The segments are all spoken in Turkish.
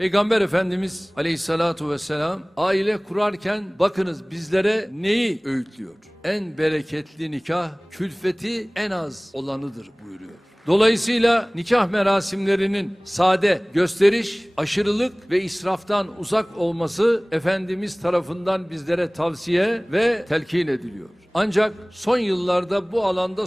Peygamber Efendimiz aleyhissalatu vesselam aile kurarken bakınız bizlere neyi öğütlüyor? En bereketli nikah külfeti en az olanıdır buyuruyor. Dolayısıyla nikah merasimlerinin sade, gösteriş, aşırılık ve israftan uzak olması Efendimiz tarafından bizlere tavsiye ve telkin ediliyor. Ancak son yıllarda bu alanda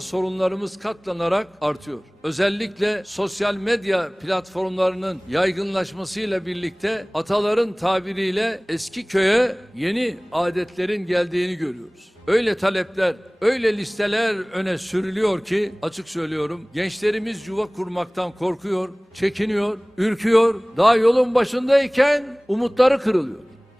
sorunlarımız katlanarak artıyor. Özellikle sosyal medya platformlarının yaygınlaşmasıyla birlikte ataların tabiriyle eski köye yeni adetlerin geldiğini görüyoruz. Öyle talepler, öyle listeler öne sürülüyor ki açık söylüyorum gençlerimiz yuva kurmaktan korkuyor, çekiniyor, ürküyor. Daha yolun başındayken umutları kırılıyor.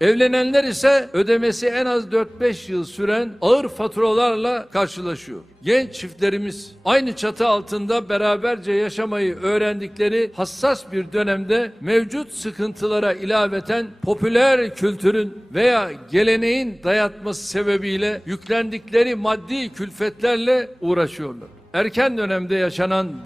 Evlenenler ise ödemesi en az 4-5 yıl süren ağır faturalarla karşılaşıyor. Genç çiftlerimiz aynı çatı altında beraberce yaşamayı öğrendikleri hassas bir dönemde mevcut sıkıntılara ilaveten popüler kültürün veya geleneğin dayatması sebebiyle yüklendikleri maddi külfetlerle uğraşıyorlar. Erken dönemde yaşanan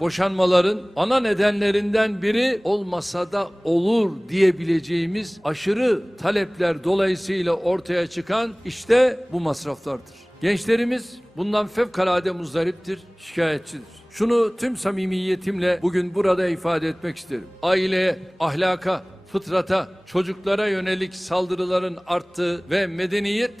boşanmaların ana nedenlerinden biri olmasa da olur diyebileceğimiz aşırı talepler dolayısıyla ortaya çıkan işte bu masraflardır. Gençlerimiz bundan fevkalade muzdariptir, şikayetçidir. Şunu tüm samimiyetimle bugün burada ifade etmek isterim. Aileye, ahlaka, fıtrata, çocuklara yönelik saldırıların arttığı ve medeniyet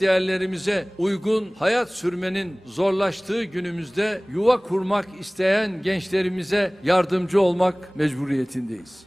değerlerimize uygun hayat sürmenin zorlaştığı günümüzde yuva kurmak isteyen gençlerimize yardımcı olmak mecburiyetindeyiz.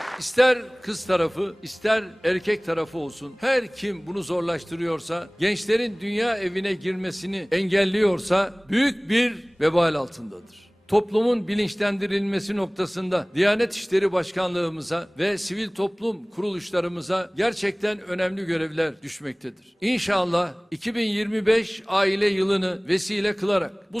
İster kız tarafı, ister erkek tarafı olsun. Her kim bunu zorlaştırıyorsa, gençlerin dünya evine girmesini engelliyorsa büyük bir vebal altındadır toplumun bilinçlendirilmesi noktasında Diyanet İşleri Başkanlığımıza ve sivil toplum kuruluşlarımıza gerçekten önemli görevler düşmektedir. İnşallah 2025 aile yılını vesile kılarak bu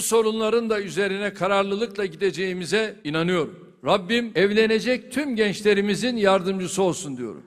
sorunların da üzerine kararlılıkla gideceğimize inanıyorum. Rabbim evlenecek tüm gençlerimizin yardımcısı olsun diyorum.